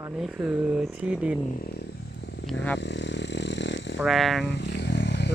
อันนี้คือที่ดินนะครับ แปลง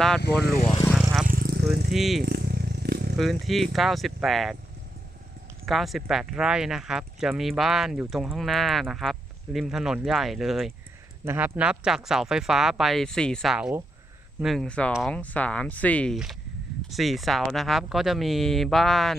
ลาดบัวหลวงนะครับ พื้นที่พื้นที่ 98 98 ไร่นะครับ จะมีบ้านอยู่ตรงข้างหน้านะครับ ริมถนนใหญ่เลยนะครับ นับจากเสาไฟฟ้าไป 4 เสา 1 2 3 4 4 เสานะครับ ก็จะมีบ้าน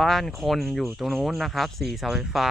บ้านคนอยู่ตรงนู้นนะครับ 4 เสาไฟฟ้า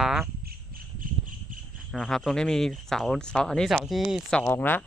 นะครับ ตรงนี้มีเสาเสาอันนี้เสาที่สองแล้ว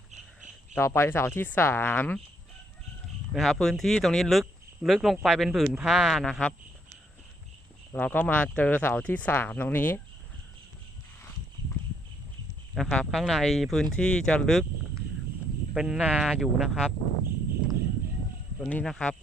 ต่อไปเสาที่สามนะครับ พื้นที่ตรงนี้ลึกลึกลงไปเป็นผืนผ้านะครับ เราก็มาเจอเสาที่สามตรงนี้นะครับ ข้างในพื้นที่จะลึกเป็นนาอยู่นะครับตรงนี้นะครับ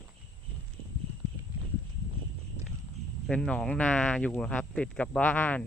เป็นหนองนาอยู่ครับ ติดกับบ้าน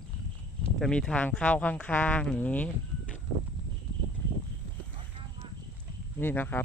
จะมีทางเข้าข้างๆนี้ นี่นะครับ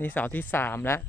นี่เสาที่สามแล้ว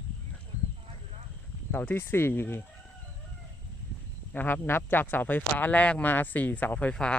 เสาที่สี่นะครับ นับจากเสาไฟฟ้าแรกมาสี่เสาไฟฟ้า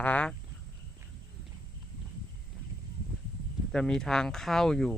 จะมีทางเข้าอยู่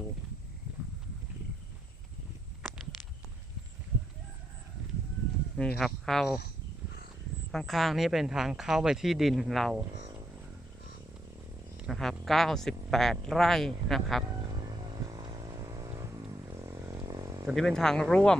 นี่ครับเข้า ข้างๆนี่เป็นทางเข้าไปที่ดินเรานะครับ 98 ไร่นะครับตัวนี้เป็นทางร่วม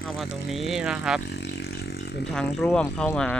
เข้ามาตรงนี้นะครับ เป็นทางร่วมเข้ามา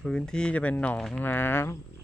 พื้นที่จะเป็นหนองน้ำ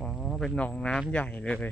อ๋อ เป็นหนองน้ำใหญ่เลย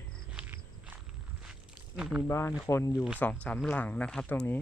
มีบ้านคนอยู่สองสามหลังนะครับ ตรงนี้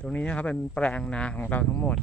ตรงนี้นะครับเป็นแปลงนาของเราทั้งหมด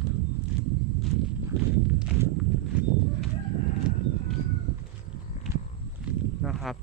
นะครับ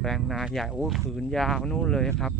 แปลงนาใหญ่โอ้ผืนยาวนู่นเลยครับ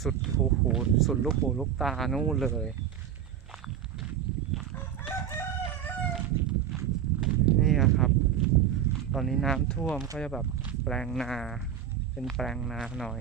สุดหูหูสุดลูกหูลูกตานู่นเลย นี่นะครับ ตอนนี้น้ำท่วมก็จะแบบแปลงนาเป็นแปลงนาหน่อย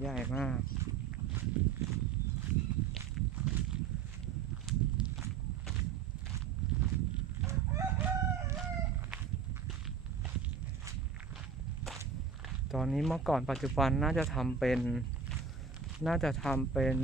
ใหญ่มาก ตอนนี้เมื่อก่อนปัจจุบันน่าจะทำเป็น น่าจะทำเป็น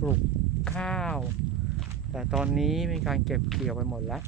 ปลูกข้าว แต่ตอนนี้มีการเก็บเกี่ยวไปหมดแล้ว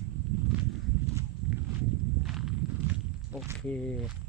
โอเค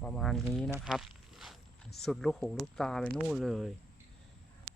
ประมาณนี้นะครับ สุดลูกหูลูกตาไปนู่นเลย